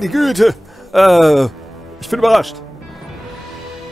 Äh, meine Güte. Äh, ich bin überrascht.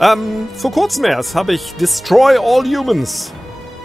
Ähm, vor kurzem erst habe ich Destroy All Humans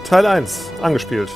Teil 1 angespielt.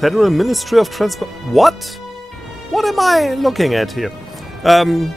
Federal Ministry of Transport. What? What am I looking at here? Ähm,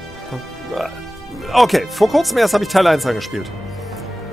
okay, vor kurzem erst habe ich Teil 1 angespielt.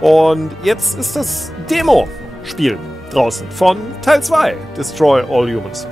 Und jetzt ist das Demo-Spiel draußen von Teil 2, Destroy All Humans.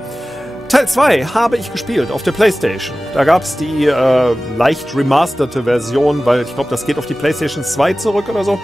Teil 2 habe ich gespielt auf der Playstation. Da gab es die äh, leicht remasterte Version, weil ich glaube, das geht auf die Playstation 2 zurück oder so.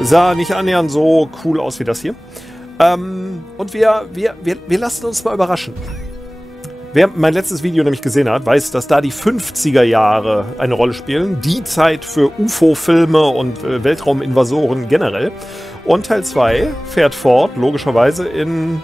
Sah nicht annähernd so cool aus wie das hier. Ähm, und wir, wir, wir, wir lassen uns mal überraschen. Wer mein letztes Video nämlich gesehen hat, weiß, dass da die 50er Jahre eine Rolle spielen. Die Zeit für UFO-Filme und äh, Weltrauminvasoren generell. Und Teil 2 fährt fort, logischerweise, in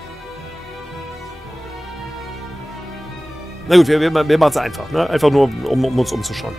Na gut, wir, wir, wir machen es einfach. Ne? Einfach nur, um, um uns umzuschauen.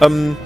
Ähm,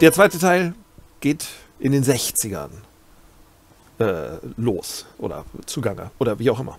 der zweite Teil geht in den 60ern äh, los. Oder zugange. Oder wie auch immer.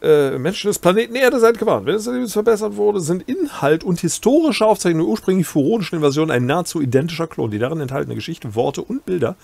Äh, Menschen des Planeten Erde seid gewarnt. Wenn es verbessert wurde, sind Inhalt und historische Aufzeichnungen der ursprünglich furonischen Invasion ein nahezu identischer Klon. Die darin enthaltene Geschichte, Worte und Bilder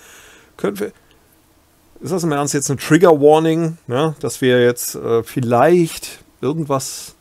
können wir ist das im Ernst jetzt eine Trigger Warning, ne? dass wir jetzt äh, vielleicht irgendwas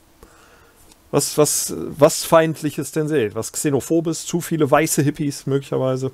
was, was, was Feindliches denn seht. Was Xenophobes, zu viele weiße Hippies möglicherweise.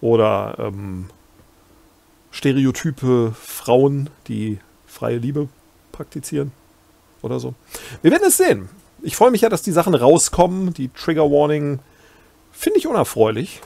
Oder ähm, stereotype Frauen, die freie Liebe praktizieren. Oder so. Wir werden es sehen. Ich freue mich ja, dass die Sachen rauskommen. Die Trigger Warning finde ich unerfreulich.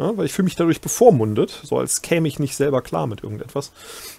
Ne, weil ich fühle mich dadurch bevormundet, so als käme ich nicht selber klar mit irgendetwas.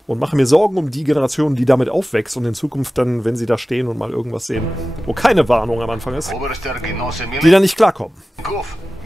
Und mache mir Sorgen um die Generation, die damit aufwächst und in Zukunft dann, wenn sie da stehen und mal irgendwas sehen, wo keine Warnung am Anfang ist, die dann nicht klarkommen.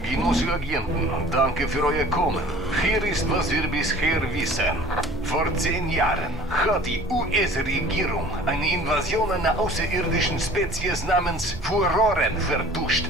Genosse Agenten, danke für euer Kommen. Hier ist, was wir bisher wissen. Vor zehn Jahren hat die US-Regierung eine Invasion einer außerirdischen Spezies namens Furoren vertuscht.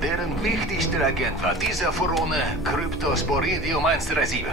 Deren wichtigster Agent war dieser Furone Cryptosporidium 137.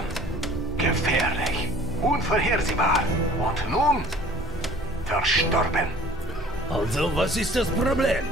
Gefährlich, unvorhersehbar und nun verstorben. Also, was ist das Problem?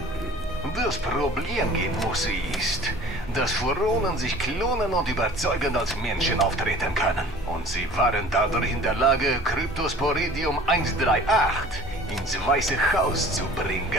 Das Problem, Genosse, ist, dass Furonen sich klonen und überzeugend als Menschen auftreten können. Und sie waren dadurch in der Lage, Cryptosporidium 138 ins Weiße Haus zu bringen.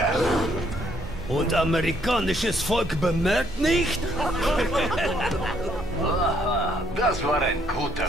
Und amerikanisches Volk bemerkt nicht? Das war ein guter.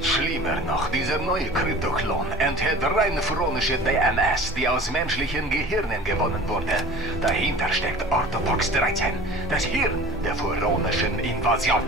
Schlimmer noch, dieser neue Kryptoklon enthält rein phronische DMS, die aus menschlichen Gehirnen gewonnen wurde. Dahinter steckt Orthopox 13, das Hirn der furonischen Invasion.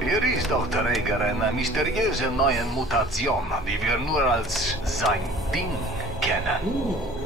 Er ist auch Träger einer mysteriösen neuen Mutation, die wir nur als sein Ding kennen.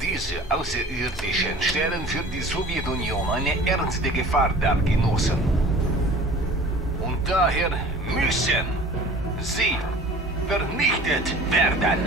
Diese Außerirdischen stellen für die Sowjetunion eine ernste Gefahr dar, Genossen. Und daher müssen sie vernichtet werden.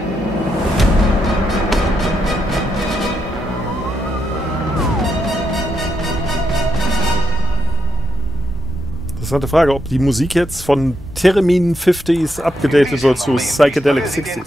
Interessante Frage, ob die Musik jetzt von Termin 50s abgedatet wird zu Psychedelic 60s.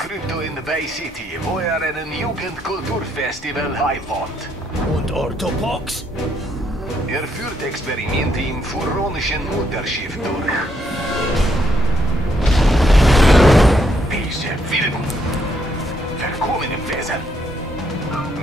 Bay City, wo er einen Jugendkulturfestival beiwohnt. Und Orthopox? Er führt Experimente im furonischen Mutterschiff durch. Diese wilden, verkommenen Wesen.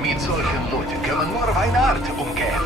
Mit solchen Leuten kann man nur auf eine Art umgehen.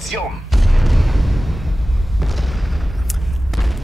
Revolution.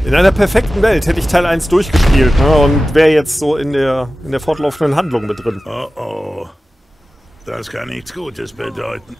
In einer perfekten Welt hätte ich Teil 1 durchgespielt ne, und wäre jetzt so in der, in der fortlaufenden Handlung mit drin. Oh oh. Das kann nichts Gutes bedeuten.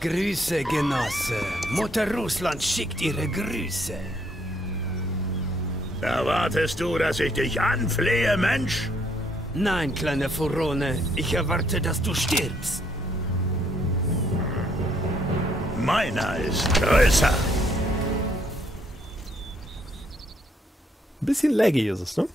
Grüße, Genosse. Mutter Russland schickt ihre Grüße. Erwartest du, dass ich dich anflehe, Mensch? Nein, kleine Furone. Ich erwarte, dass du stirbst. Meiner ist größer. Ein bisschen laggy ist es, ne?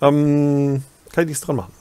Ähm, kann ich nichts dran machen.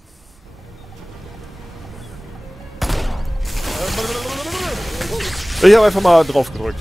Ich habe einfach mal drauf gedrückt.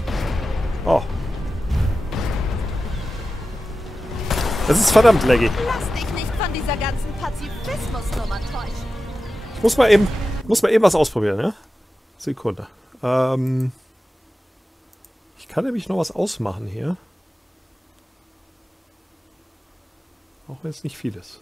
Oh. Es ist verdammt laggy. Lass dich nicht von dieser ganzen Pazifismusnummer täuschen. Ich muss mal eben, muss mal eben was ausprobieren, ja? Sekunde. Ähm, ich kann nämlich noch was ausmachen hier. Auch wenn es nicht viel ist.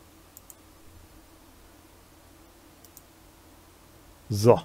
So.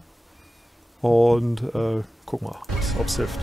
Und äh, guck mal, ob es hilft.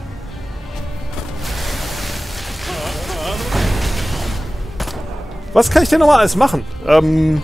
Was kann ich denn nochmal alles machen? Ähm,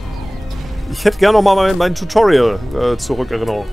ich hätte gerne nochmal mein, mein Tutorial äh, zurückerinnerung.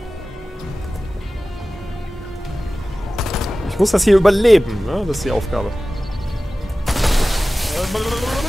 Ich muss das hier überleben, ne? Das ist die Aufgabe.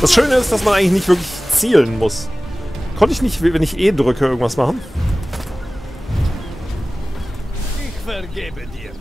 Das Schöne ist, dass man eigentlich nicht wirklich zielen muss. Konnte ich nicht, wenn ich E drücke, irgendwas machen? Ich vergebe dir.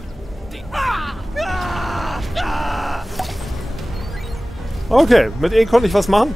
Okay, mit E konnte ich was machen.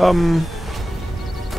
Ähm,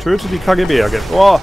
töte die KGB-Agent. Oh,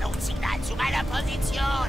Notsignal zu meiner Position.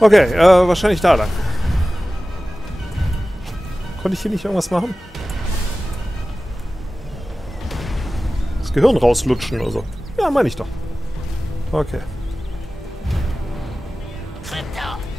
okay, äh, wahrscheinlich da lang. Konnte ich hier nicht irgendwas machen? Das Gehirn rauslutschen oder so. Ja, meine ich doch. Okay.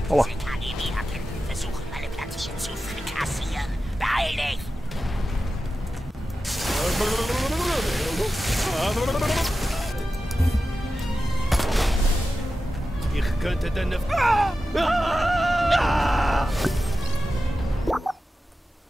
Aua. Ich könnte deine...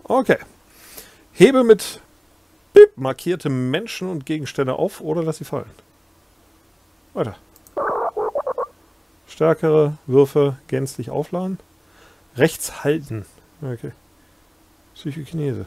Okay. Hebe mit Bip markierte Menschen und Gegenstände auf oder lass sie fallen. Weiter. Stärkere Würfe gänzlich aufladen. Rechts halten. Okay. Psychokinese.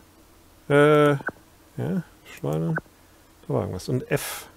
Äh, ja, Schleudern. Da war irgendwas. Und F.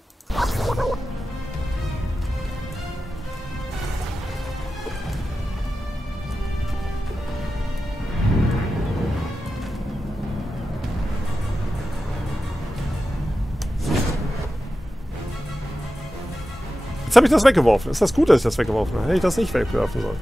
Jetzt habe ich das weggeworfen. Ist das gut, dass ich das weggeworfen habe? Hätte ich das nicht wegwerfen sollen.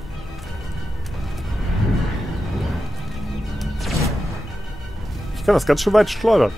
Ich kann das ganz schön weit schleudern.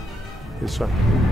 Hier ist schon.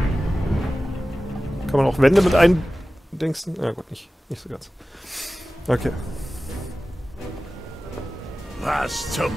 Kann man auch Wände mit eindingsen? Ja gut, nicht, nicht so ganz. Okay. Was zum...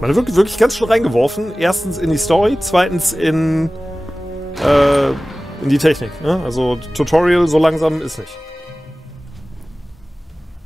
Man wird wirklich ganz schön reingeworfen. Erstens in die Story, zweitens in, äh, in die Technik. Ne? Also Tutorial so langsam ist nicht.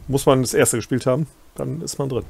Muss man das erste gespielt haben, dann ist man drin.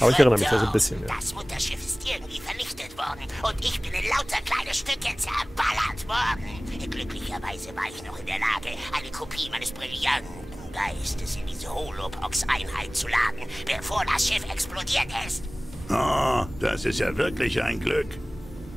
Aber ich erinnere mich da so ein bisschen. Ja. Das Mutterschiff ist irgendwie vernichtet worden und ich bin in lauter kleine Stücke zerballert worden. Glücklicherweise war ich noch in der Lage, eine Kopie meines brillanten Geistes in diese Holobox-Einheit zu laden, bevor das Schiff explodiert ist. Oh, das ist ja wirklich ein Glück.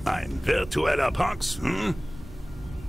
Ein virtueller Pox, hm?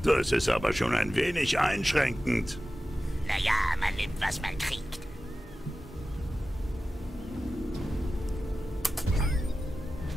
Das ist aber schon ein wenig einschränkend. Naja, man nimmt, was man kriegt.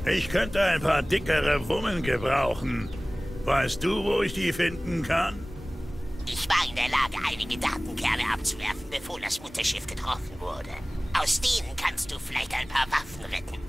Ich könnte ein paar dickere Wummen gebrauchen. Weißt du, wo ich die finden kann? Ich war in der Lage, einige Datenkerne abzuwerfen, bevor das Mutterschiff getroffen wurde. Aus denen kannst du vielleicht ein paar Waffen retten.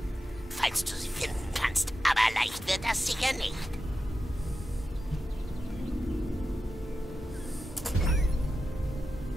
Falls du sie finden kannst. Aber leicht wird das sicher nicht.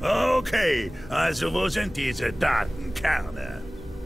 Okay, also wo sind diese Datenkerne?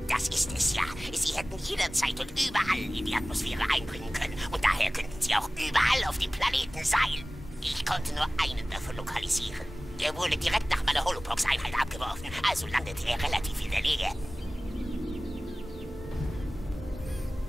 Das ist es ja. Sie hätten jederzeit und überall in die Atmosphäre eindringen können. Und daher könnten sie auch überall auf dem Planeten sein. Ich konnte nur einen davon lokalisieren. Der wurde direkt nach meiner Holobox-Einheit abgeworfen, also landete er relativ in der Nähe.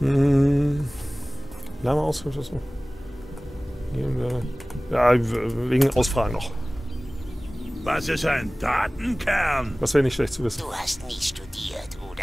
Hm. Gehen wir- Ja, wegen Ausfragen noch. Was ist ein Datenkern? Das wäre nicht schlecht zu wissen. Du hast nie studiert, oder?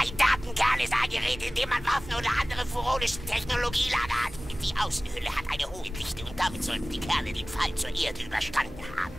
Ein Datenkern ist ein Gerät, in dem man Waffen oder andere furonische Technologie lagert. Die Außenhülle hat eine hohe Dichte und damit sollten die Kerne den Fall zur Erde überstanden haben.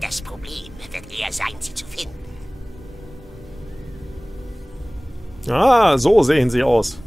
Das Problem wird eher sein, sie zu finden. Ah, so sehen sie aus.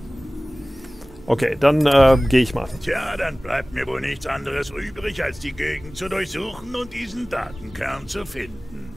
Okay, dann äh, gehe ich mal. Tja, dann bleibt mir wohl nichts anderes übrig, als die Gegend zu durchsuchen und diesen Datenkern zu finden.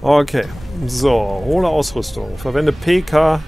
Okay, so, hole Ausrüstung. Verwende PK,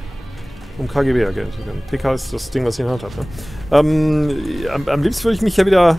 um KGB-Agent zu können. PK ist das Ding, was ich in der Hand habe. Ne? Ähm, am, am liebsten würde ich mich ja wieder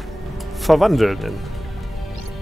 verwandeln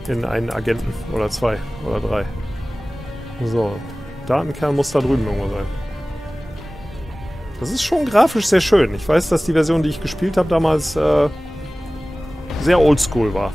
in, in einen Agenten. Oder zwei. Oder drei. So, Datenkern muss da drüben irgendwo sein. Das ist schon grafisch sehr schön. Ich weiß, dass die Version, die ich gespielt habe, damals äh, sehr oldschool war.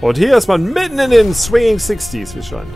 Und hier ist man mitten in den Swinging 60s, wie es scheint.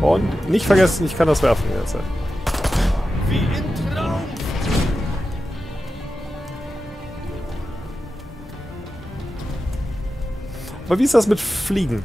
Und nicht vergessen, ich kann das werfen jederzeit. Wie im Traum. Aber wie ist das mit Fliegen?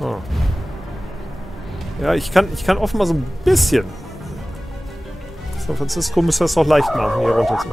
Oh. Ja, ich kann, ich kann offenbar so ein bisschen. San Francisco müsste das doch leicht machen, hier runter zu.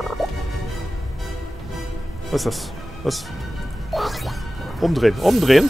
Was ist das? Was? Umdrehen, umdrehen.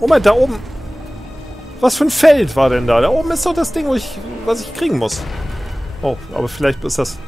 Moment, da oben. Was für ein Feld war denn da? Da oben ist doch das Ding, wo ich, was ich kriegen muss. Oh, aber vielleicht ist das...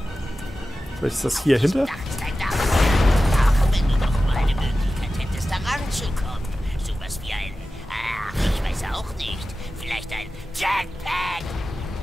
Vielleicht ist das hier hinter?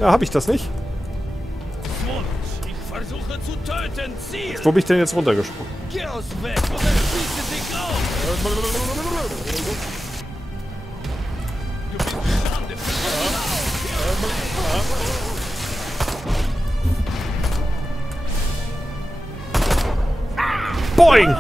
Ja, habe ich das nicht? Ich versuche zu töten. Wo bin ich denn jetzt runtergesprungen? Boing!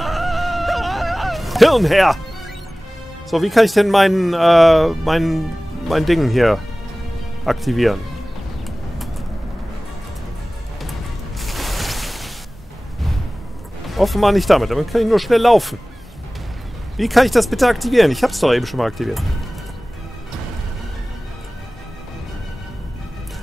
Hirn her! So, wie kann ich denn mein, äh, mein, mein Ding hier aktivieren? Offenbar nicht damit. Damit kann ich nur schnell laufen. Wie kann ich das bitte aktivieren? Ich hab's doch eben schon mal aktiviert.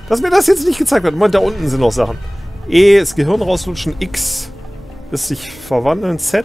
Dass mir das jetzt nicht gezeigt wird. Moment, da unten sind noch Sachen. E ist Gehirn rauslutschen. X ist sich verwandeln. Z.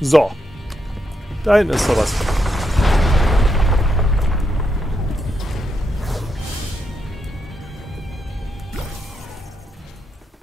So. Da hinten ist doch was.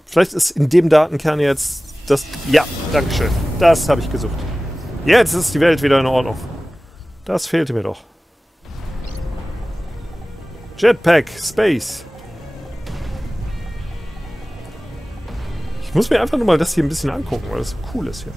Vielleicht ist in dem Datenkern jetzt das... Ja, Dankeschön. Das habe ich gesucht. Jetzt ist die Welt wieder in Ordnung. Das fehlte mir doch. Jetpack, Space. Ich muss mir einfach nur mal das hier ein bisschen angucken, weil das so cool ist hier.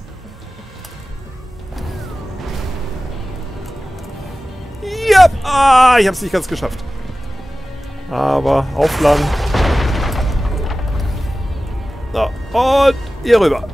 Ja! Ah, ich habe es nicht ganz geschafft. Aber aufladen. So, und hier rüber.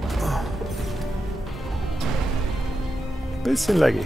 Bisschen laggy.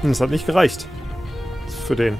Hm, es hat nicht gereicht. Für den.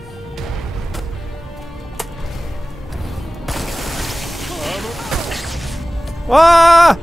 Ah!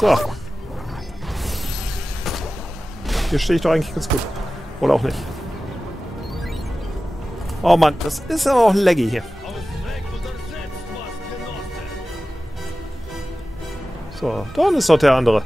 So. Hier stehe ich doch eigentlich ganz gut. Oder auch nicht. Oh Mann, das ist aber auch laggy hier. So, da unten ist noch der andere.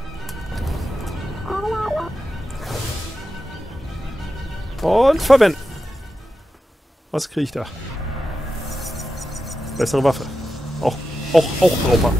Und verwenden. Was kriege ich da? Bessere Waffe. Auch, auch, auch Rauper.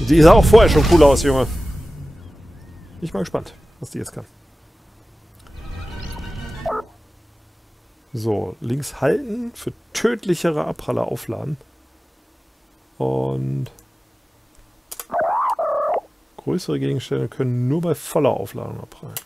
Die sah auch vorher schon cool aus, Junge. Bin ich mal gespannt, was die jetzt kann. So, links halten für tödlichere Abpraller aufladen. Und Größere Gegenstände können nur bei voller Aufladung abprallen.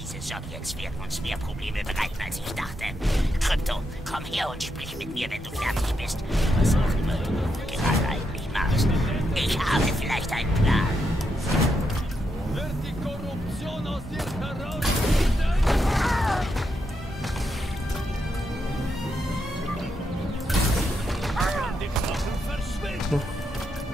Diese. Krypto, komm her und sprich mit mir, wenn du fertig bist. Was auch immer du gerade eigentlich machst. Ich habe vielleicht einen Plan. Wird die Korruption aus dir heraus?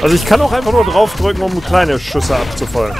Also ich kann auch einfach nur draufdrücken, um kleine Schüsse abzufeuern.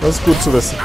Das ist gut zu wissen.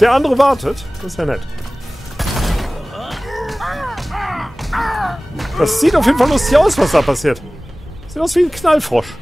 Der andere wartet. Das ist ja nett. Das sieht auf jeden Fall lustig aus, was da passiert. Sieht aus wie ein Knallfrosch.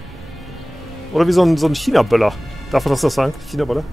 Oder wie so ein, so ein China-Böller. Darf man das sagen? China-Böller?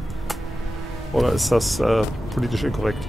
Oder ist das äh, politisch inkorrekt?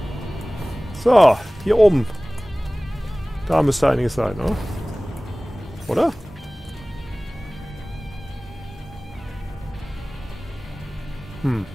So, hier oben. Da müsste einiges sein, oder? Oder? Hm.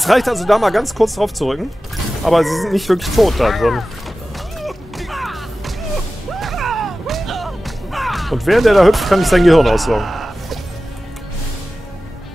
Es reicht also da mal ganz kurz drauf zu rücken. Aber sie sind nicht wirklich tot dann, sondern... Und während der da hüpft, kann ich sein Gehirn aussaugen.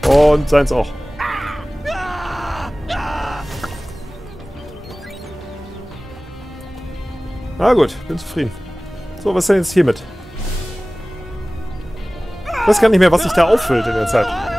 Und seins auch. Na gut, bin zufrieden. So, was ist denn jetzt hiermit? Ich weiß gar nicht mehr, was sich da auffüllt in der Zeit.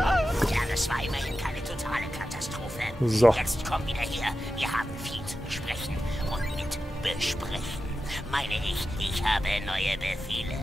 So. Jetzt komm wieder her. Wir haben viel zu besprechen. Und mit besprechen meine ich, ich habe neue Befehle.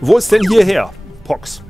Wo ist denn hierher? Pox.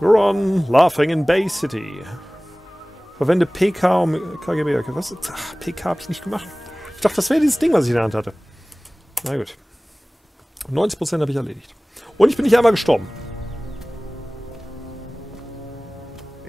Run, laughing in Bay City. Verwende PK um KGB. Okay, was? Ach, PK habe ich nicht gemacht. Ich dachte, das wäre dieses Ding, was ich in der Hand hatte. Na gut. 90% habe ich erledigt. Und ich bin nicht einmal gestorben.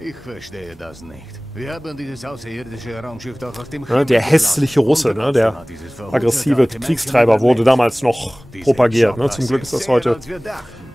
Ich verstehe das nicht. Wir haben dieses außerirdische Raumschiff doch aus dem Ja, der hässliche Russe, ne, der aggressive Kriegstreiber wurde damals noch propagiert. Ne? Zum Glück ist das heute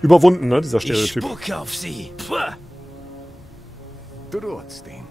überwunden, ne, dieser Ich Stereotyp. spucke auf sie. Trotzdem.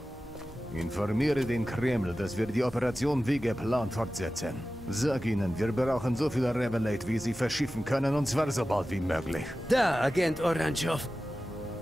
Informiere den Kreml, dass wir die Operation wie geplant fortsetzen. Sag ihnen, wir brauchen so viel Revelate, wie sie verschiffen können, und zwar so bald wie möglich. Da, Agent Orangeov,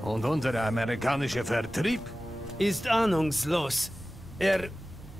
Und unser amerikanischer Vertrieb? ist ahnungslos. Er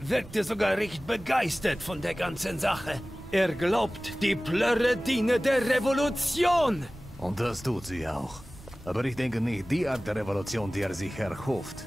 wirkte sogar recht begeistert von der ganzen Sache. Er glaubt, die Plörre diene der Revolution. Und das tut sie auch. Aber ich denke nicht die Art der Revolution, die er sich erhofft.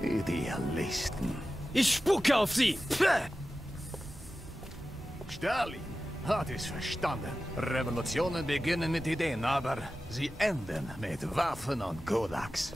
Idealisten. Ich spucke auf sie. Puh. Stalin hat es verstanden. Revolutionen beginnen mit Ideen, aber sie enden mit Waffen und Kodaks.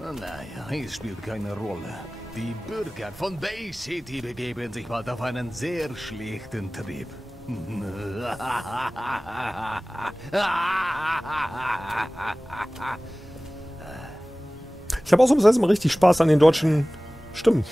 Naja, es spielt keine Rolle. Die Bürger von Bay City begeben sich bald auf einen sehr schlechten Trip. Ich habe ausnahmsweise mal richtig Spaß an den deutschen Stimmen.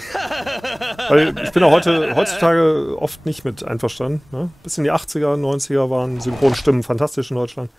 Weil ich bin ja heute, heutzutage oft nicht mit einverstanden. Ne? Bis in die 80er, 90er waren Synchronstimmen fantastisch in Deutschland.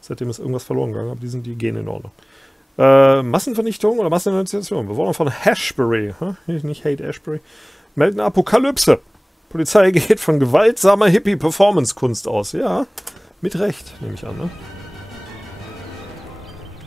Seitdem ist irgendwas verloren gegangen, aber die, sind, die gehen in Ordnung. Äh, Massenvernichtung oder Massendenunziation. Bewohner von Hashbury, hä? nicht Hate Ashbury, melden Apokalypse. Polizei geht von gewaltsamer Hippie-Performance-Kunst aus. Ja, mit Recht, nehme ich an. Ne?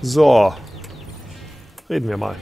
So, reden wir mal.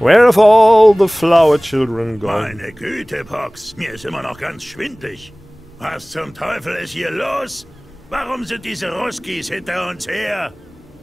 Where have all the flower children gone? Meine Güte, Pox, mir ist immer noch ganz schwindlig. Was zum Teufel ist hier los? Warum sind diese Ruskis hinter uns her?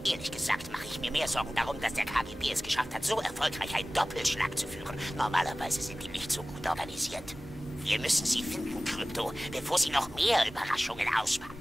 Ehrlich gesagt mache ich mir mehr Sorgen darum, dass der KGB es geschafft hat, so erfolgreich einen Doppelschlag zu führen. Normalerweise sind die nicht so gut organisiert. Wir müssen sie finden, Krypto, bevor sie noch mehr Überraschungen auspacken.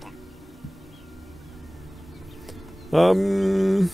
Ähm,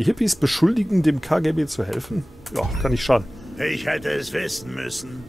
die Hippies beschuldigen, dem KGB zu helfen? Ja, kann nicht schaden. Ich hätte es wissen müssen.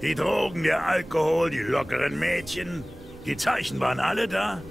Die Drogen, der Alkohol, die lockeren Mädchen, die Zeichen waren alle da.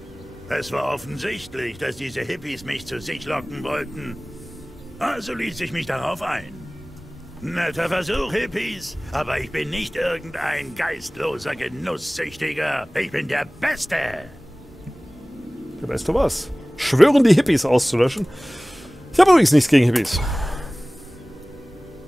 Es war offensichtlich, dass diese Hippies mich zu sich locken wollten. Also ließ ich mich darauf ein. Netter Versuch, Hippies, aber ich bin nicht irgendein geistloser Genusssüchtiger. Ich bin der Beste. Weißt du was? Schwören die Hippies auszulöschen? Ich habe übrigens nichts gegen Hippies.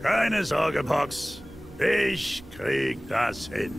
Keine Sorge, Pox. Ich krieg das hin.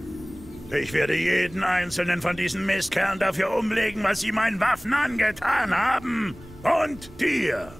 Ich werde jeden einzelnen von diesen Mistkerlen dafür umlegen, was sie meinen Waffen angetan haben. Und dir.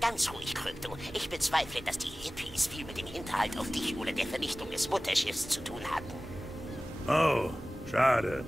Ganz ruhig, Krypto. Ich bezweifle, dass die Hippies viel mit dem Hinterhalt auf dich oder der Vernichtung des Mutterschiffs zu tun hatten. Oh, schade.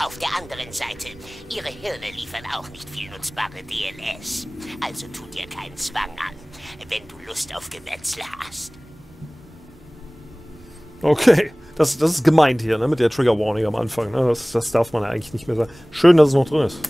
Auf der anderen Seite, ihre Hirne liefern auch nicht viel nutzbare DLS. Also tu dir keinen Zwang an, wenn du Lust auf Gemetzel hast. Okay, das, das ist gemeint hier, ne, mit der Trigger Warning am Anfang. Ne? Das, das darf man ja eigentlich nicht mehr sagen. Schön, dass es noch drin ist.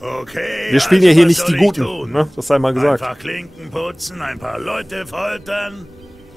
Okay. Wir spielen also ja hier was nicht die Guten, tun? ne? Das sei mal gesagt. Einfach Klinken putzen, ein paar Leute foltern.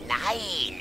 Nein,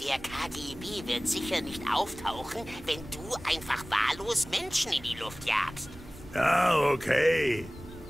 der KGB wird sicher nicht auftauchen, wenn du einfach wahllos Menschen in die Luft jagst. Ja, okay.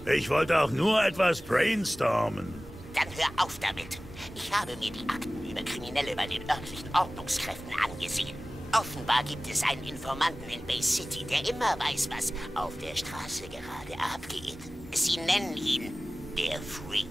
Ich wollte auch nur etwas brainstormen. Dann hör auf damit. Ich habe mir die Akten über Kriminelle bei den örtlichen Ordnungskräften angesehen. Offenbar gibt es einen Informanten in Bay City, der immer weiß, was auf der Straße gerade abgeht. Sie nennen ihn der Freak.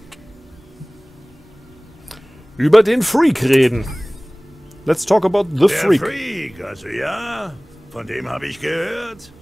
Über den Freak reden. Let's talk about the Der Freak. Freak, also ja, von dem habe ich gehört.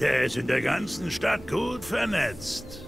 Der ist in der ganzen Stadt gut vernetzt.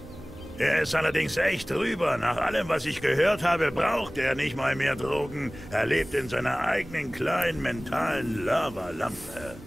Er ist allerdings echt drüber. Nach allem, was ich gehört habe, braucht er nicht mal mehr Drogen. Er lebt in seiner eigenen kleinen mentalen Lavalampe.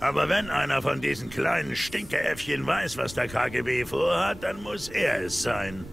Aber wenn einer von diesen kleinen Stinkeäffchen weiß, was der KGB vorhat, dann muss er es sein.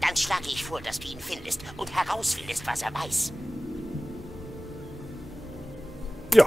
Dann schlage ich vor, dass du ihn findest und herausfindest, was er weiß. Ja,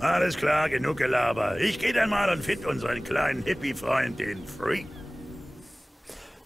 Alles klar, genug Gelaber. Ich gehe dann mal und finde unseren kleinen Hippie-Freund, den Freak.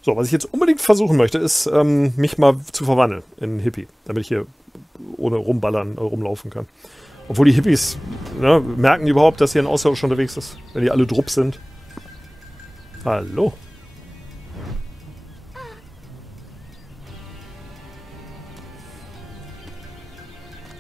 So, was ich jetzt unbedingt versuchen möchte, ist, ähm, mich mal zu verwandeln in Hippie, damit ich hier ohne rumballern äh, rumlaufen kann. Obwohl die Hippies, ne, merken die überhaupt, dass hier ein Außerirdischer unterwegs ist, wenn die alle drupp sind. Hallo.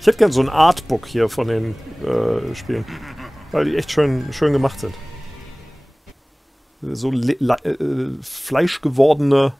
Ich hätte gern so ein Artbook hier von den äh, Spielen, weil die echt schön, schön gemacht sind so le- äh, fleischgewordene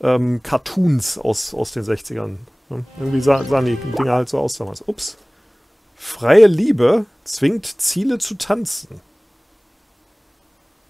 ähm, Cartoons aus, aus den 60ern. Ne? Irgendwie sah, sahen die Dinger halt so aus damals. Ups. Freie Liebe zwingt Ziele zu tanzen.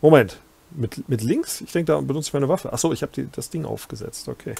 Moment. Mit, mit links? Ich denke, da benutze ich meine Waffe. Achso, ich habe das Ding aufgesetzt. Okay.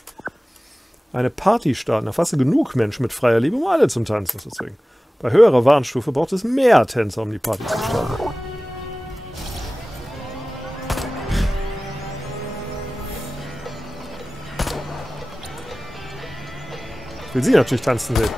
Eine Party starten. Erfasse genug Menschen mit freier Liebe, um alle zum Tanzen zu zwingen. Bei höherer Warnstufe braucht es mehr Tänzer, um die Party zu starten. Ich will sie natürlich tanzen sehen.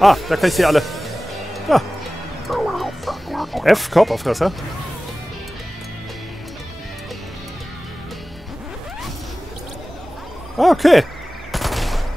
Ah, da kann ich sie alle. Ja. F, Körperfresser. Okay.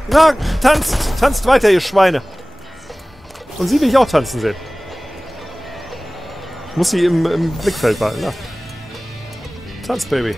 Na, tanzt. Tanzt weiter, ihr Schweine. Und sie will ich auch tanzen sehen. Ich muss sie im, im Blickfeld behalten. Tanz, Baby.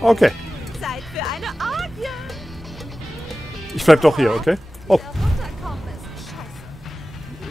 Okay. Zeit für eine Orgie. Ich bleib doch hier, okay? Oh,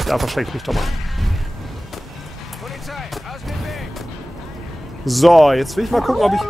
da verstecke ich mich doch mal. So, jetzt will ich mal gucken, ob ich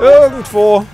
irgendwo...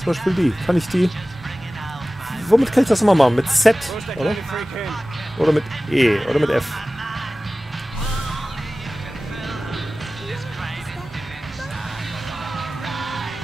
Zum Beispiel die. Kann ich die... Womit kann ich das nochmal machen? Mit Z, oder? Oder mit E, oder mit F?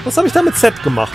Was habe ich da mit Z gemacht?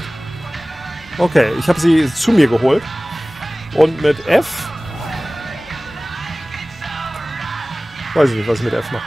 Okay, ich habe sie zu mir geholt. Und mit F... Weiß ich nicht, was ich mit F mache.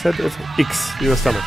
Z, F, X. Wie wär's damit?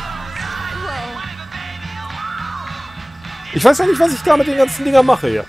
Ich weiß ja nicht, was ich da mit den ganzen Dingern mache hier.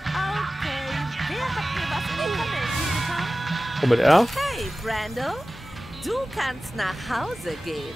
Und mit R? Hey, Brando. Du kannst nach Hause gehen.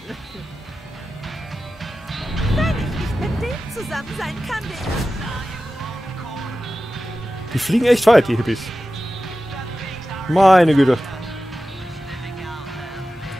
Wenn ich nicht mit dem zusammen sein kann, der... Die fliegen echt weit, die Hippies. Meine Güte.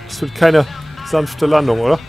Das wird keine sanfte Landung, oder?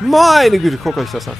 Meine Güte, guckt euch das an.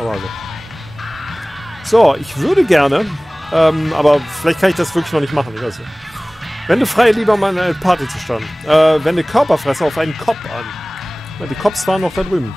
Aber so. So, ich würde gerne, ähm, aber vielleicht kann ich das wirklich noch nicht machen, ich weiß nicht. Wende frei lieber mal eine Partyzustand. Äh, wende Körperfresser auf einen Kopf an. Na, die Cops waren noch da drüben.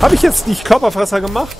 Habe ich jetzt nicht Körperfresser gemacht?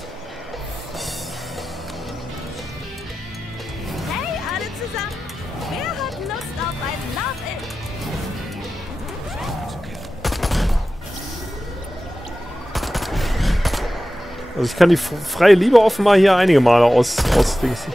Kann die freie Liebe offenbar hier einige Male aus, aus Dingsen.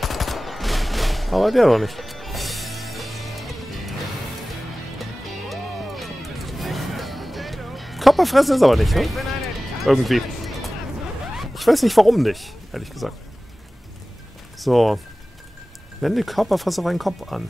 Aber der doch nicht. Körperfressen ist aber nicht, ne? Irgendwie. Ich weiß nicht, warum nicht, ehrlich gesagt. So. Wende Körperfresser auf einen Kopf an.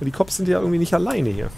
Die Cops sind ja irgendwie nicht alleine hier.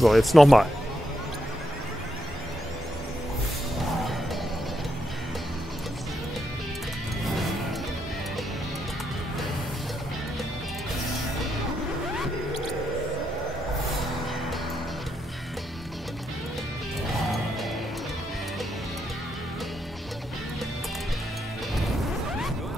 So, jetzt nochmal.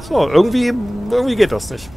So, irgendwie, irgendwie geht das nicht.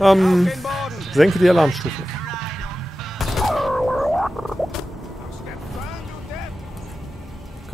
Ähm, senke die Alarmstufe.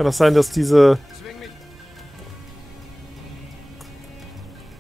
Kann das sein, dass diese...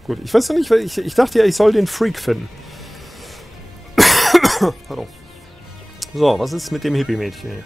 Gut, ich weiß noch nicht, weil ich, ich dachte ja, ich soll den Freak finden. Pardon. So, was ist mit dem Hippie-Mädchen hier?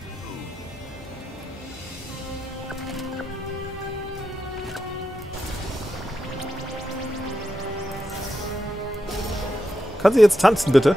Kann sie jetzt tanzen, bitte?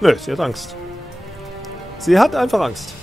Nö, sie hat Angst. Sie hat einfach Angst.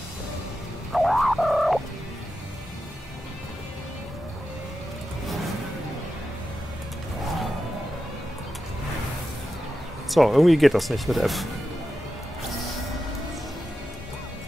So, irgendwie geht das nicht mit F.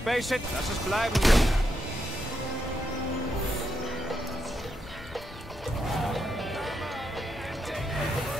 Face it, lass es bleiben.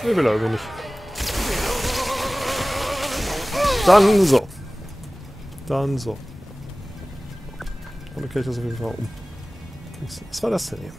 Nee, will irgendwie nicht. Dann so. Dann so. Damit kann ich das auf jeden Fall um. Was war das denn hier?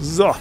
So.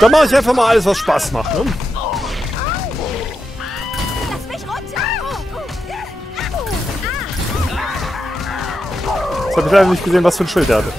Dann mache ich einfach mal alles, was Spaß macht. Ne? Habe ich leider nicht gesehen, was für ein Schild er hatte.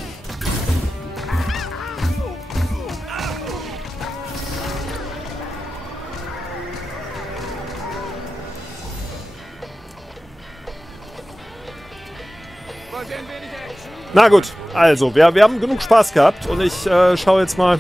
Na gut, also, wir, wir haben genug Spaß gehabt und ich äh, schaue jetzt mal,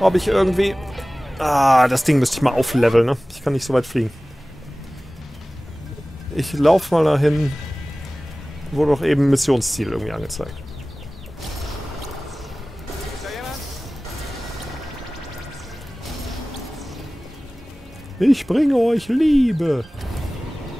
ob ich irgendwie... Ah, das Ding müsste ich mal aufleveln, ne? Ich kann nicht so weit fliegen. Ich laufe mal dahin. Wurde doch eben Missionsziel irgendwie angezeigt. Ich bringe euch Liebe.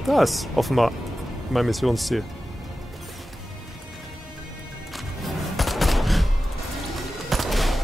Das, offenbar, mein Missionsziel.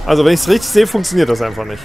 Also, wenn ich es richtig sehe, funktioniert das einfach nicht.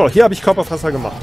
So, hier habe ich Körperfresser gemacht.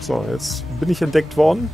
So, jetzt bin ich entdeckt worden.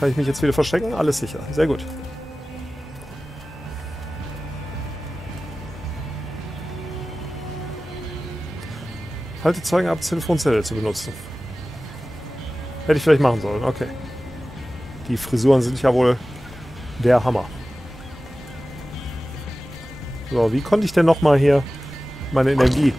Kann ich mich jetzt wieder verstecken? Alles sicher. Sehr gut. Halte Zeugen ab, Telefonzelle zu benutzen. Hätte ich vielleicht machen sollen, okay. Die Frisuren sind ja wohl der Hammer. So, wie konnte ich denn nochmal hier meine Energie...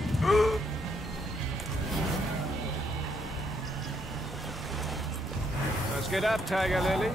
Was geht ab, Tiger Lily?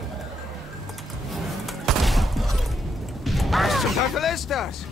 Was zum Teufel ist das?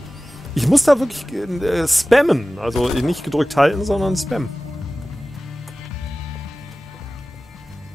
Ich muss da wirklich äh, spammen. Also nicht gedrückt halten, sondern spammen.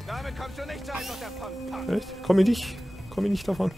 Damit kommst du nicht einfach davon. Echt? Komm ich nicht? Komm ich nicht davon?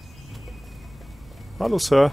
Hallo, Sir.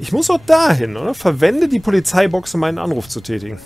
Ich muss doch dahin, oder? Verwende die Polizeibox, um meinen Anruf zu tätigen.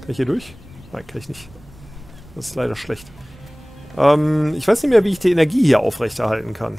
Kann ich hier durch? Nein, kann ich nicht. Das ist leider schlecht. Ähm, ich weiß nicht mehr, wie ich die Energie hier aufrechterhalten kann.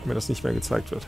Wenn mir das nicht mehr gezeigt wird.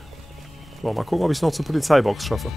So, mal gucken, ob ich es noch zur Polizeibox schaffe.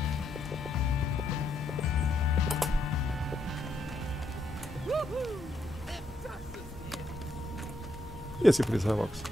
Hier ist die Polizeibox.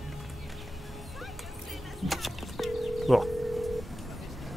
So.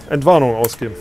Entwarnung ausgeben.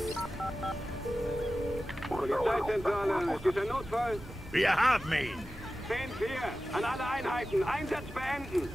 Polizeizentrale, ist ein Notfall? Wir haben ihn. 10-4, an alle Einheiten, Einsatz beenden.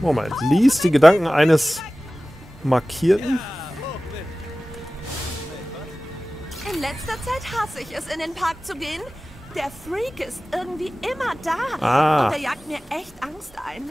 Moment. Lies die Gedanken eines Markierten. In letzter Zeit hasse ich es, in den Park zu gehen. Der Freak ist irgendwie immer da. Ah. Und er jagt mir echt Angst ein.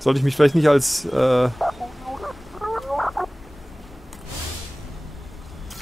Sollte ich mich vielleicht nicht als... Äh,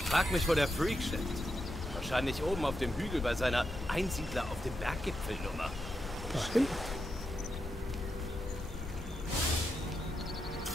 Frag mich, wo der Freak steckt. Wahrscheinlich oben auf dem Hügel bei seiner Einsiedler auf dem Berggipfelnummer.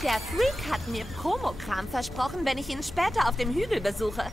Der Freak hat mir Promokram versprochen, wenn ich ihn später auf dem Hügel besuche.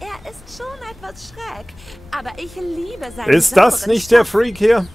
Er ist schon etwas schräg, aber ich liebe seinen ist das nicht der Stoff. Freak hier?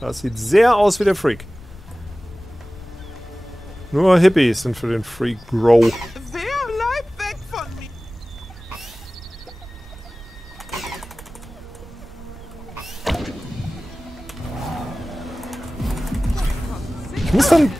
Das sieht sehr aus wie der Freak. Nur Hippies sind für den Freak Grow. Wer bleibt weg von mir? Ich muss dann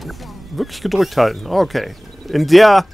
wirklich gedrückt halten. Okay. In der...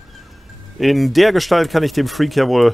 In der Gestalt kann ich dem Freak ja wohl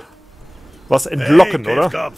was entlocken, hey, oder?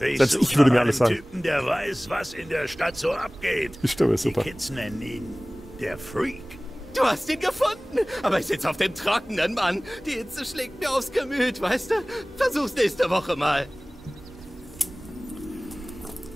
Ich, Selbst ich würde mir alles sagen. Typen, der weiß, was in der Stadt so abgeht. Die Stimme ist super. Die Kids nennen ihn der Freak. Du hast ihn gefunden, aber ich sitze auf dem Trockenen, Mann. Die Hitze schlägt mir aufs Gemüt, weißt du? Versuch's nächste Woche mal.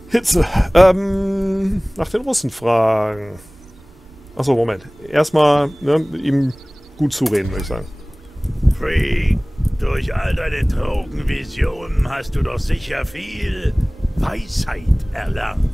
Hitze. Ähm, nach den Russen fragen. Achso, Moment. Erstmal ne, ihm gut zureden, würde ich sagen. Freak, durch all deine Drogenvisionen hast du doch sicher viel Weisheit erlangt.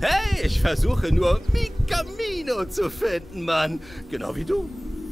Hey, ich versuche nur Mikamino zu finden, Mann. Genau wie du.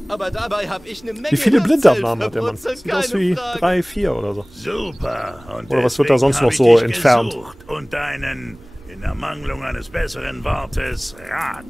Aber dabei habe ich eine Menge Wie viele Blinddarmnamen hat der Mann? Sieht aus wie Frage. drei, vier oder so. Super. Und Oder was wird da sonst noch so entfernt? Und deinen, in Ermangelung eines besseren Wortes, Rat.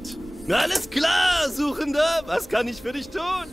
Alles klar, Suchender. Was kann ich für dich tun?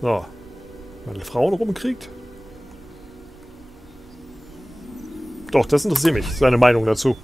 So. Weil Frauen rumkriegt? Doch, das interessiert mich, seine Meinung dazu.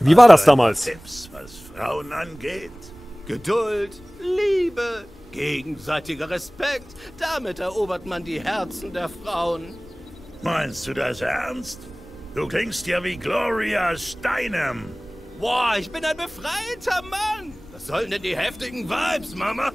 Wie war das damals? Tipps, was Frauen angeht. Geduld, Liebe, gegenseitiger Respekt. Damit erobert man die Herzen der Frauen. Meinst du das ernst? Du klingst ja wie Gloria Steinem. Boah, ich bin ein befreiter Mann. Was sollen denn die heftigen Vibes, Mama?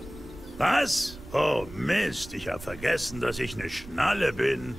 Was? Oh Mist, ich hab vergessen, dass ich eine Schnalle bin.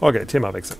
Okay, Themawechsel.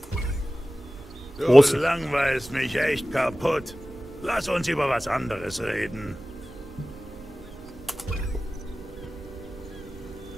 Du Russen. langweilst mich echt kaputt. Lass uns über was anderes reden.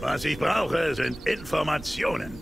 Was ich brauche, sind Informationen.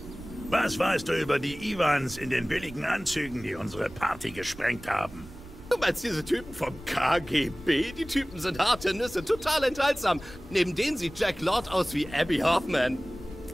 Was weißt du über die Iwans in den billigen Anzügen, die unsere Party gesprengt haben? Du meinst diese Typen vom KGB? Die Typen sind harte Nüsse, total enthaltsam. Neben denen sieht Jack Lord aus wie Abby Hoffman.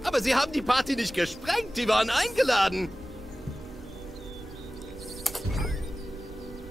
Aber sie haben die Party nicht gesprengt, die waren eingeladen.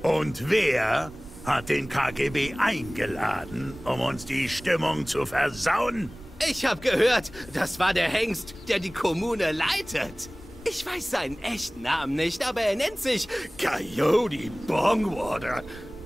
Und wer hat den KGB eingeladen, um uns die Stimmung zu versauen? Ich hab gehört, das war der Hengst, der die Kommune leitet. Ich weiß seinen echten Namen nicht, aber er nennt sich Coyote Bongwater.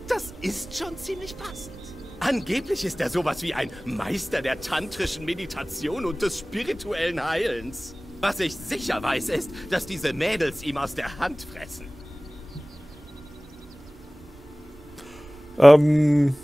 Das ist schon ziemlich passend. Angeblich ist er sowas wie ein Meister der tantrischen Meditation und des spirituellen Heilens. Was ich sicher weiß, ist, dass diese Mädels ihm aus der Hand fressen. Ähm.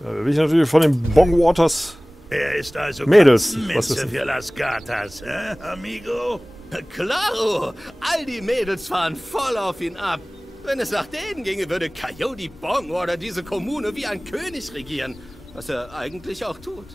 Da will ich natürlich von den Bongwaters. Er ist also Mädels, was ist für Las Gatas, hä, amigo? Klaro! All die Mädels fahren voll auf ihn ab. Wenn es nach denen ginge, würde Coyote Bong oder diese Kommune wie ein König regieren. Was er eigentlich auch tut.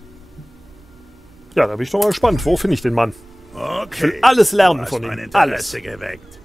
Ja, da bin ich doch mal gespannt. Wo finde ich den Mann? Okay. will alles lernen von ihm, Interesse geweckt.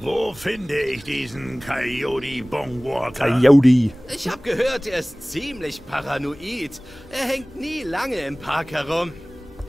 Wo finde ich diesen Coyote Bongwater? Coyote. Ich habe gehört, er ist ziemlich paranoid. Er hängt nie lange im Park herum.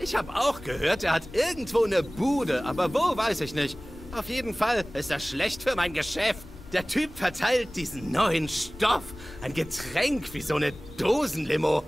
Ich habe auch gehört, er hat irgendwo eine Bude, aber wo weiß ich nicht. Auf jeden Fall ist das schlecht für mein Geschäft. Der Typ verteilt diesen neuen Stoff. Ein Getränk wie so eine Dosenlimo.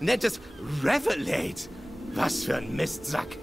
Nennt es Revelate. Was für ein Mistsack.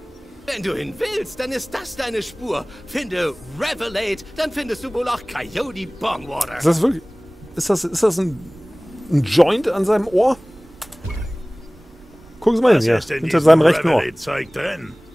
Wenn du ihn willst, dann ist das deine Spur. Finde Revelate, dann findest du wohl auch Coyote Bongwater. Ist das wirklich. Ist das, ist das ein, ein Joint an seinem Ohr? Gucken Sie mal hin denn Hinter seinem rechten Ohr.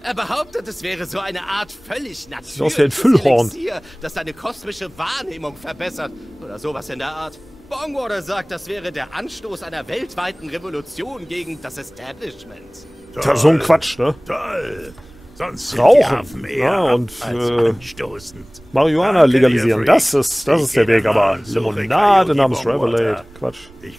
Er behauptet, es wäre so eine Art völlig aus wie ein natürliches Füllhorn. Elixier, das deine kosmische Wahrnehmung verbessert. Oder sowas in der Art. Bongwater sagt, das wäre der Anstoß einer weltweiten Revolution gegen das Establishment. Ja, so ein Quatsch, ne? Toll. Sonst Rauchen, die Affen eher ja, und, als äh. Marihuana legalisieren. Das ist, das Ich ist der Weg, aber Limonade namens. Revelate. Quatsch. Ich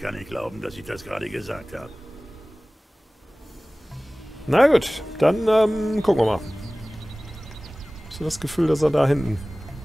kann nicht glauben, dass ich das gerade gesagt habe. Na gut, dann ähm, gucken wir mal. Ich habe das Gefühl, dass er da hinten,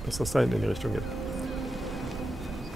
dass das da hinten in die Richtung geht.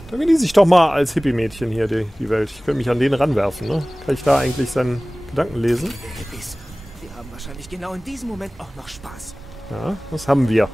Dann genieße ich doch mal als Hippie-Mädchen hier die, die Welt. Ich könnte mich an den ranwerfen, ne? Kann ich da eigentlich seinen Gedanken lesen? Hippies. Wir haben wahrscheinlich genau in diesem Moment auch noch Spaß. Ja, das haben wir.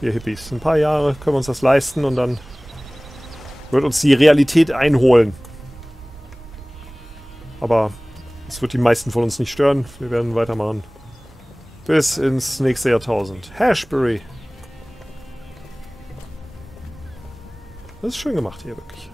Wir Hippies. Ein paar Jahre können wir uns das leisten und dann wird uns die Realität einholen. Aber es wird die meisten von uns nicht stören. Wir werden weitermachen. Bis ins nächste Jahrtausend. Hashberry. Das ist schön gemacht hier, wirklich.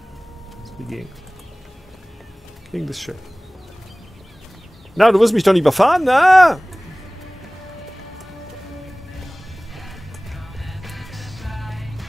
Ist die Gegend. Gegend ist schön. Na, du wirst mich doch nicht überfahren, na?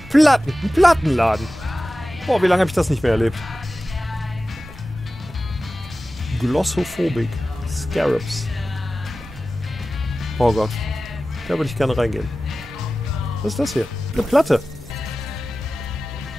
Platten, Plattenladen. Boah, wie lange habe ich das nicht mehr erlebt? Glossophobic. Scarabs. Oh Gott. Da würde ich gerne reingehen. Was ist das hier? Eine Platte.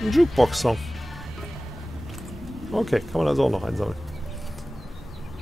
Ein Jukebox-Song. Okay, kann man also auch noch einsammeln.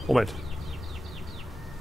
Moment.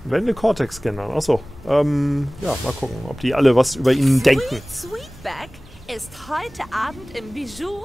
Wende Cortex scannen. Achso. Ähm, ja, mal gucken, ob die alle was über ihn denken. Sweet Sweetback ist heute Abend im Bijou.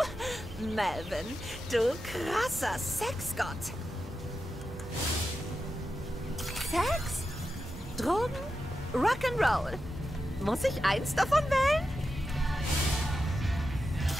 Melvin, du krasser Sexgott. Sex? Drogen? Rock'n'Roll. Muss ich eins davon wählen?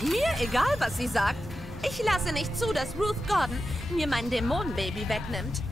Mir egal, was sie sagt. Ich lasse nicht zu, dass Ruth Gordon mir mein Dämonenbaby wegnimmt.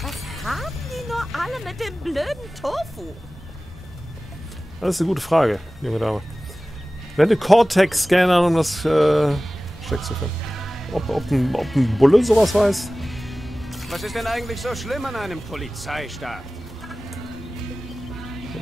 Was haben die nur alle mit dem blöden Tofu? Das ist eine gute Frage, junge Dame. Wende Cortex-Scan an, um das äh, Steck zu finden. Ob, ob, ein, ob ein Bulle sowas weiß? Was ist denn eigentlich so schlimm an einem Polizeistaat?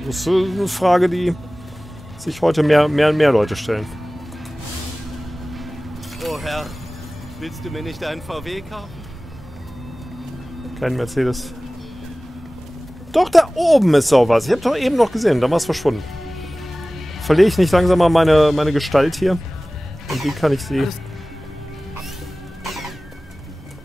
Das ist eine Frage, die sich heute mehr, mehr und mehr Leute stellen. Oh Herr, willst du mir nicht einen VW kaufen? Kein Mercedes. Doch, da oben ist auch was. Ich habe doch eben noch gesehen. Da war es verschwunden. Verliere ich nicht langsam mal meine, meine Gestalt hier? Und wie kann ich sie...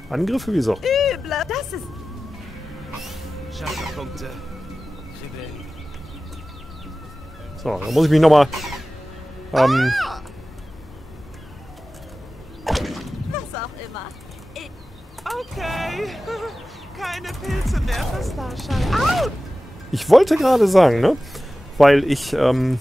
Angriffe? Wieso? Das ist Schattenpunkte. Kribbeln. So, dann muss ich mich nochmal... Ähm, was auch immer. Ich, Okay. Keine Pilze mehr für Starshine. Au! Ich wollte gerade sagen, ne? Weil ich, ähm,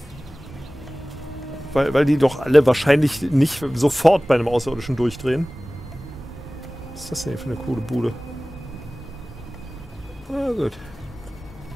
weil, weil die doch alle wahrscheinlich nicht sofort bei einem Außerirdischen durchdrehen. Was ist das denn hier für eine coole Bude? Na gut.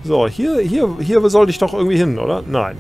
So, hier, hier, hier sollte ich doch irgendwie hin, oder? Nein.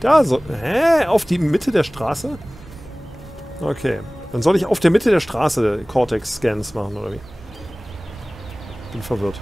Da so. Hä? Auf die Mitte der Straße? Okay. Dann soll ich auf der Mitte der Straße Cortex-Scans machen, oder wie? Bin verwirrt.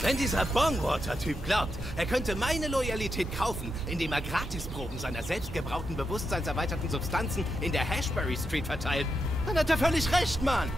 Wenn dieser Bongwater-Typ glaubt, er könnte meine Loyalität kaufen, indem er Gratisproben seiner selbstgebrauten bewusstseinserweiterten Substanzen in der Hashberry Street verteilt, dann hat er völlig recht, Mann.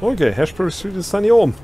Okay, Hashberry Street ist dann hier oben.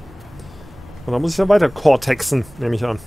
Und dann muss ich dann weiter Cortexen, nehme ich an.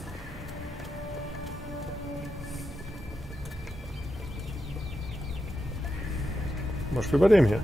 Zum Beispiel bei dem hier.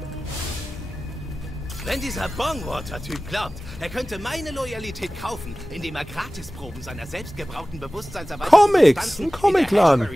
Wenn dieser Bongwater-Typ glaubt, er könnte meine Loyalität kaufen, indem er Gratisproben seiner selbstgebrauten bewusstseinserweiterten Comics, ein Comicladen.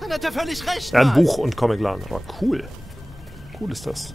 Dann hat er völlig recht, Ja, ein. Buch- und Comicladen, aber cool. Cool ist das.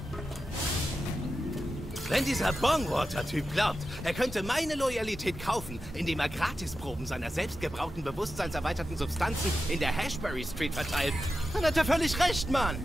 Wenn dieser Bongwater-Typ glaubt, er könnte meine Loyalität kaufen, indem er Gratisproben seiner selbstgebrauten bewusstseinserweiterten Substanzen in der Hashberry Street verteilt, dann hat er völlig recht, Mann.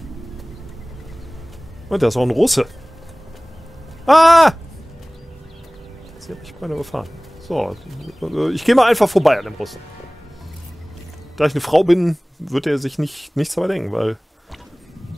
Und da ist auch ein Russe. Ah! Sie hat mich beinahe überfahren. So, äh, ich gehe mal einfach vorbei an dem Russen. Da ich eine Frau bin, wird er sich nicht, nichts dabei denken, weil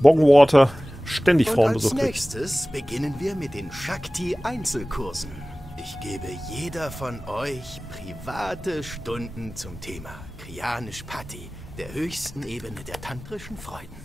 Bogwater ständig Frauen als besucht. nächstes beginnen wir mit den Shakti-Einzelkursen. Ich gebe jeder von euch private Stunden zum Thema Krianisch Patti, der höchsten Ebene der tantrischen Freuden.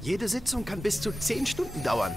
Jede Sitzung kann bis zu 10 Stunden dauern.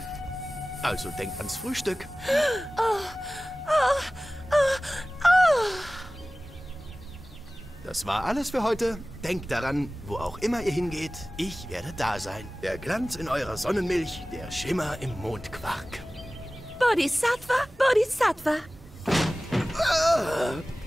Also denkt ans Frühstück. Das war alles für heute. Denkt daran, wo auch immer ihr hingeht, ich werde da sein. Der Glanz in eurer Sonnenmilch, der Schimmer im Mondquark. Bodhisattva, Bodhisattva.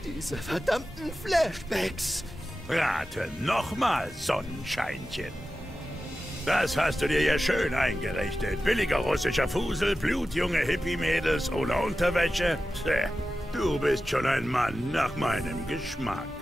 Diese verdammten Flashbacks. Rate nochmal, Sonnenscheinchen. Das hast du dir ja schön eingerichtet. Billiger russischer Fusel, blutjunge Hippie-Mädels ohne Unterwäsche. Du bist schon ein Mann nach meinem Geschmack.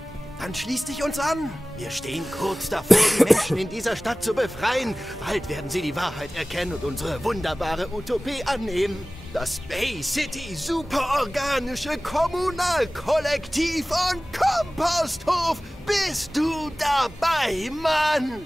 Dann schließ dich uns an. Wir stehen kurz davor, die Menschen in dieser Stadt zu befreien. Bald werden sie die Wahrheit erkennen und unsere wunderbare Utopie annehmen. Das Bay City Superorganische Kommunalkollektiv und Komposthof. Bist du dabei, Mann?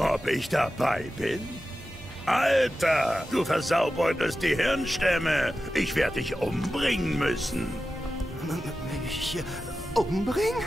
Ob ich dabei bin? Alter, du versaubeutelst die Hirnstämme. Ich werde dich umbringen müssen. Mich umbringen?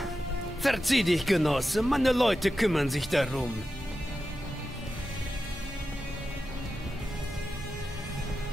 Verzieh dich, Genosse. Meine Leute kümmern sich darum.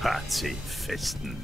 Pazifisten.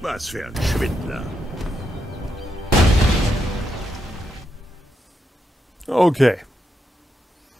Was für ein Schwindler. Okay.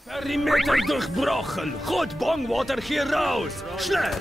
Perimeter durchbrochen. Gut, Bongwater hier raus. Schnell.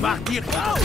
Mach dir raus.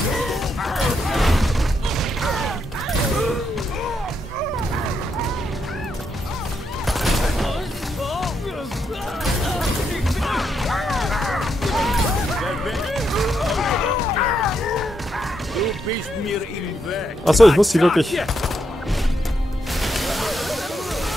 Du bist mir im Weg. Achso, ich muss die wirklich...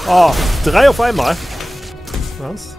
Oh, drei auf einmal. Was?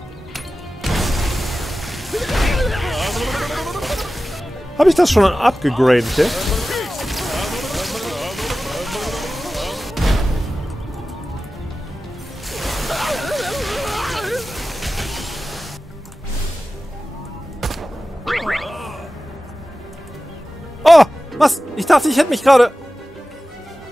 Habe ich das schon abgegradet, ja? Oh, was? Ich dachte, ich hätte mich gerade...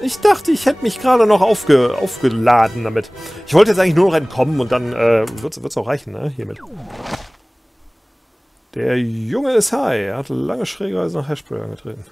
Ich dachte, ich hätte mich gerade noch aufge, aufgeladen damit. Ich wollte jetzt eigentlich nur noch entkommen und dann äh, wird es auch reichen, ne? Hiermit. Der Junge ist high. Er hat lange Schrägweise nach Hashspray angetreten.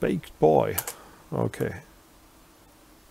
Baked Boy. Okay.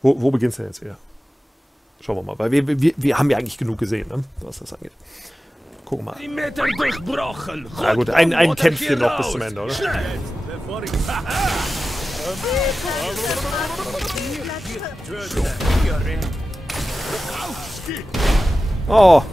Wo, wo beginnt es denn jetzt wieder? Schauen wir mal. Weil wir, wir, wir haben ja eigentlich genug gesehen, ne? was das angeht. Gucken wir mal. Perimeter durchbrochen. Na gut, ein, ein Kämpfchen hier noch bis zum Ende, oder? Oh,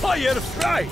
Feuer frei.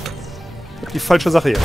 ich hab die falsche Sache hier.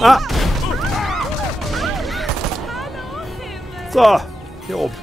Ah! So, hier oben.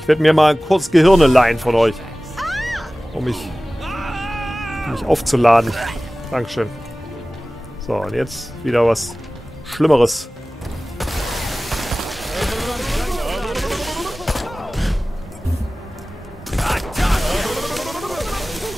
Ich werde mir mal kurz Gehirne leihen von euch. Um mich, um mich aufzuladen. Dankeschön. So, und jetzt wieder was Schlimmeres.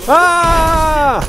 Ah!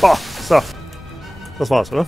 Boah, so. Das war's, oder?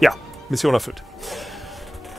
Ja, Mission erfüllt.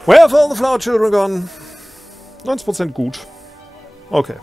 Where have all the flower children gone? 90% gut. Okay.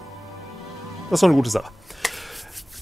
Das ist doch eine gute Sache.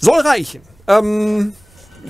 Soll reichen. Ähm,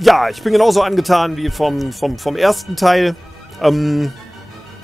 ja, ich bin genauso angetan wie vom, vom, vom ersten Teil. Ähm,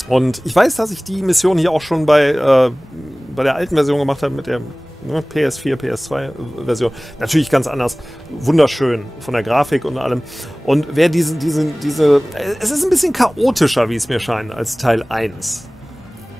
und ich weiß, dass ich die Mission hier auch schon bei, äh, bei der alten Version gemacht habe, mit der ne, PS4, PS2-Version. Natürlich ganz anders. Wunderschön von der Grafik und allem. Und wer diesen, diesen, diese. Es ist ein bisschen chaotischer, wie es mir scheint, als Teil 1.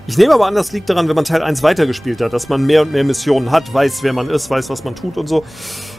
Ich nehme aber an, das liegt daran, wenn man Teil 1 weitergespielt hat, dass man mehr und mehr Missionen hat, weiß, wer man ist, weiß, was man tut und so.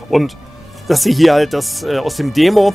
Und dass sie hier halt das äh, aus dem Demo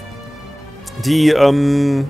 die ähm,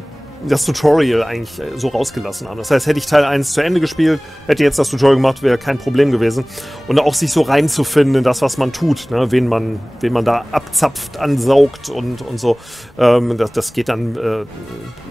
das Tutorial eigentlich äh, so rausgelassen haben. Das heißt, hätte ich Teil 1 zu Ende gespielt, hätte jetzt das Tutorial gemacht, wäre kein Problem gewesen. Und auch sich so reinzufinden in das, was man tut, ne? wen, man, wen man da abzapft, ansaugt und, und so. Ähm, das, das geht dann, äh,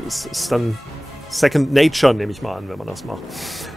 ist, ist dann Second Nature, nehme ich mal an, wenn man das macht.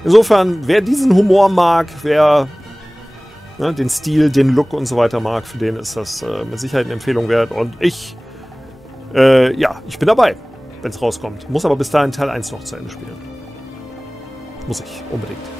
Insofern, wer diesen Humor mag, wer ne, den Stil, den Look und so weiter mag, für den ist das äh, mit Sicherheit eine Empfehlung wert. Und ich, äh, ja, ich bin dabei, wenn es rauskommt. Muss aber bis dahin Teil 1 noch zu Ende spielen. Muss ich, unbedingt.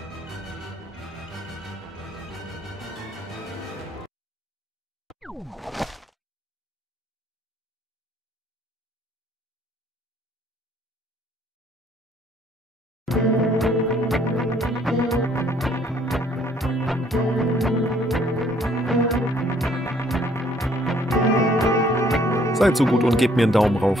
So gut und gebt mir einen Daumen rauf.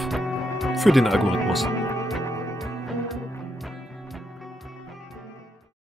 Für den Algorithmus.